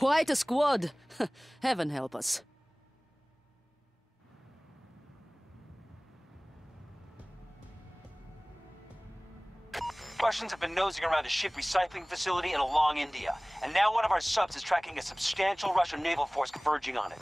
Quite a squad. Heaven help us. Russians have been nosing around a ship recycling facility in Alang, India. And now one of our subs is tracking a substantial Russian naval force converging on it.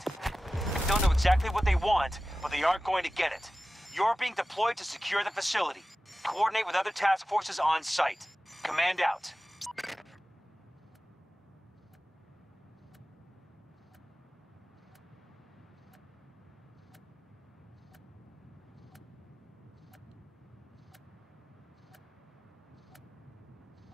We don't know exactly what they want, but they aren't going to get it. You're being deployed to secure the facility. Coordinate with other task forces on site. Command out.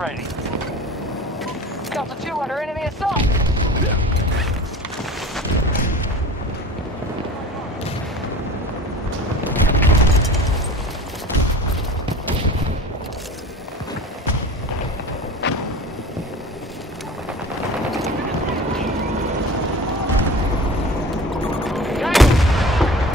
Ready. Delta 2 under enemy assault.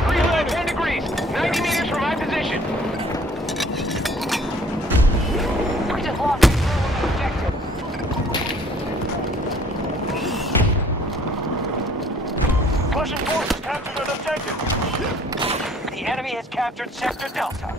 Reload 10 degrees, 90 meters from my position. We just lost control of the objective. Russian forces captured an objective. The enemy has captured Sector Delta.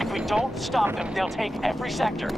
If we don't stop them, they'll take every sector.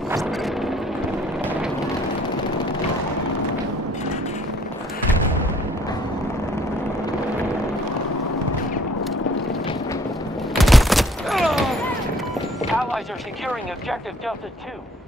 Allies are securing objective Delta 2.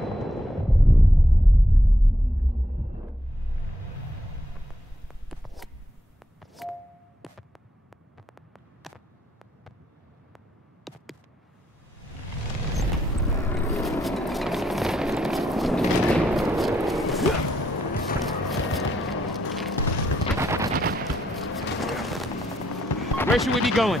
Where should we be going?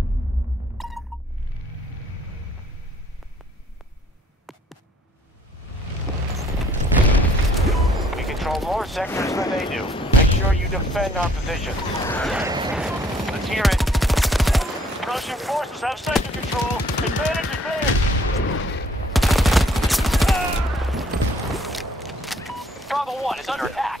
1 is under attack.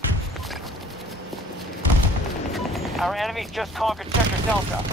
Our enemies just conquered Sector Delta.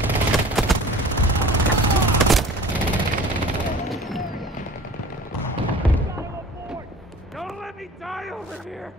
Don't let me die over here!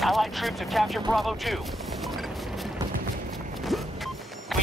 Allied troops have captured Bravo 2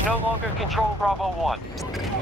no longer control Bravo 1.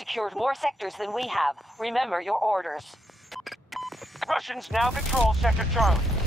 secured more sectors than we have. Remember your orders. Russians now control Sector Charlie.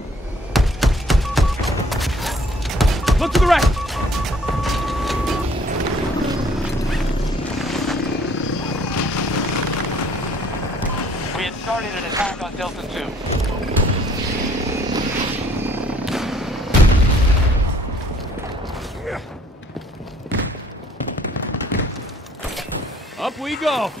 go.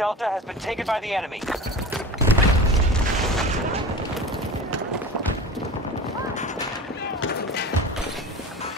Delta has been taken by the enemy.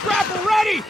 Grapple ready!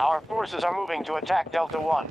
Our forces are moving to attack Delta-1.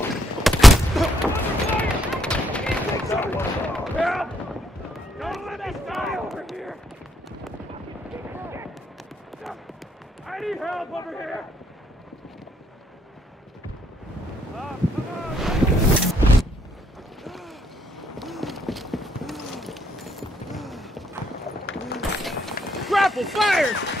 Grapple, fire!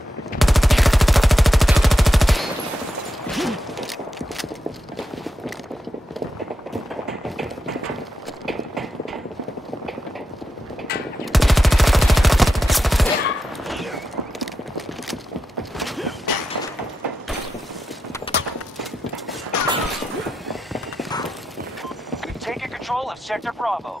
Control of Sector Bravo.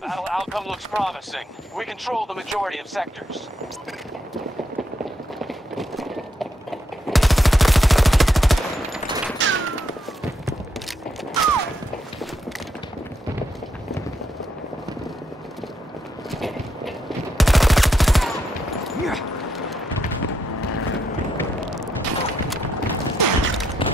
Battle outcome looks promising. We control the majority of sectors.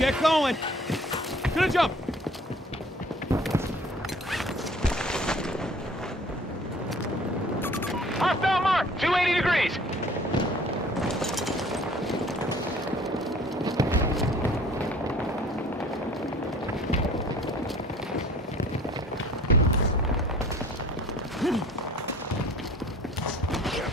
Get going. Gonna jump.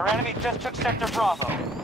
Our enemy just took Sector Bravo.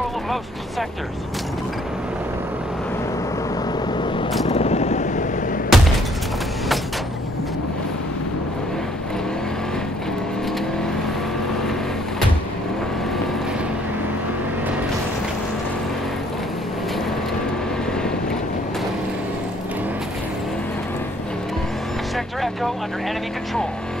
Sector Echo under enemy control.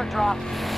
power drop.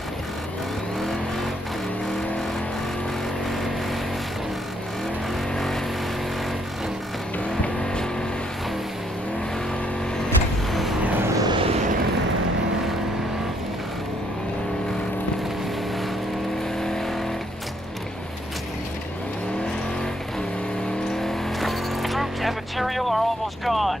Material are almost gone.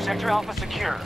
Sector Alpha secure.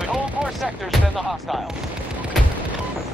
We hold more sectors than the hostiles.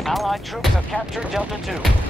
Allied troops have captured Delta 2.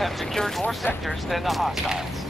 Have secured more sectors than the hostiles.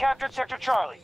Captured Sector Charlie.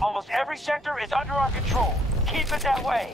Almost every sector is under our control. Keep it that way.